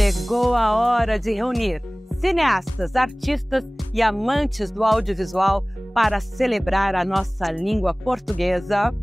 Chegou a hora de reunir cineastas, artistas e amantes do audiovisual para celebrar a nossa língua portuguesa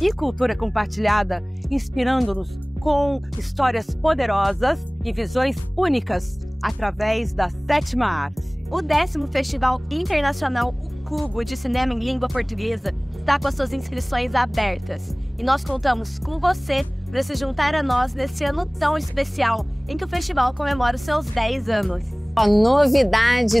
e cultura compartilhada, inspirando-nos com histórias poderosas e visões únicas através da sétima arte. O décimo Festival Internacional O Cubo de Cinema em Língua Portuguesa está com as suas inscrições abertas. E nós contamos com você para se juntar a nós nesse ano tão especial em que o festival comemora os seus 10 anos. A novidade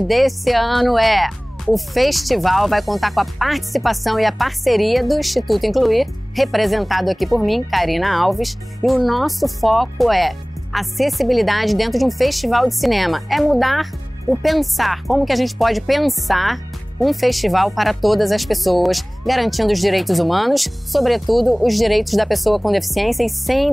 desse ano é o festival vai contar com a participação e a parceria do Instituto Incluir, representado aqui por mim, Karina Alves, e o nosso foco é acessibilidade dentro de um festival de cinema. É mudar o pensar, como que a gente pode pensar um festival para todas as pessoas, garantindo os direitos humanos, sobretudo os direitos da pessoa com deficiência e sem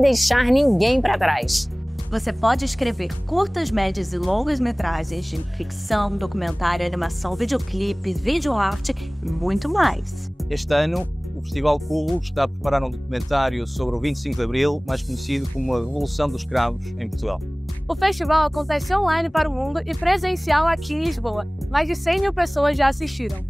deixar ninguém para trás. Você pode escrever curtas, médias e longas metragens de ficção, documentário, animação, videoclipes, videoarte e muito mais. Este ano, o Festival Cubo está a preparar um documentário sobre o 25 de Abril, mais conhecido como a Revolução dos Cravos em Portugal. O festival acontece online para o mundo e presencial aqui em Lisboa. Mais de 100 mil pessoas já assistiram.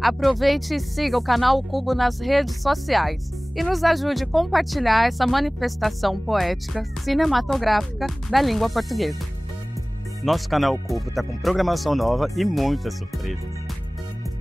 Aproveite e siga o canal Cubo nas redes sociais e nos ajude a compartilhar essa manifestação poética cinematográfica da língua portuguesa. Nosso canal Cubo está com programação nova e muitas surpresas.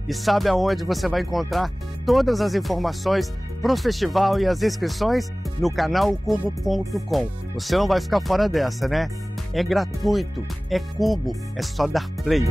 E sabe aonde você vai encontrar todas as informações para o festival e as inscrições? No canalcubo.com. Você não vai ficar fora dessa, né? É gratuito, é cubo, é só dar play.